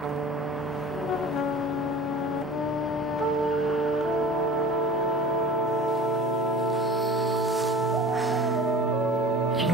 you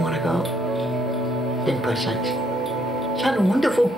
want to go? 10%. Sound wonderful.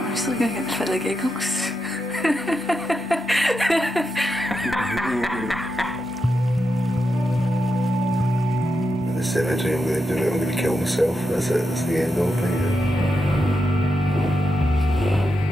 I'm still going to get the feather giggles. In the cemetery, I'm going to do it. I'm going to kill myself. That's it. That's the end of it.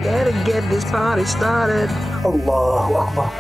Gotta get this party started. Allahu Akbar.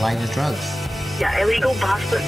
Why the drugs? Yeah, illegal bastard.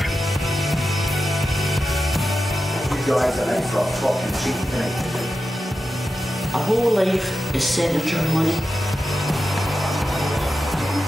You guys are in for a fucking treat tonight. A whole life is on money.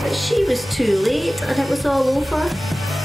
But she was too late and it was all over.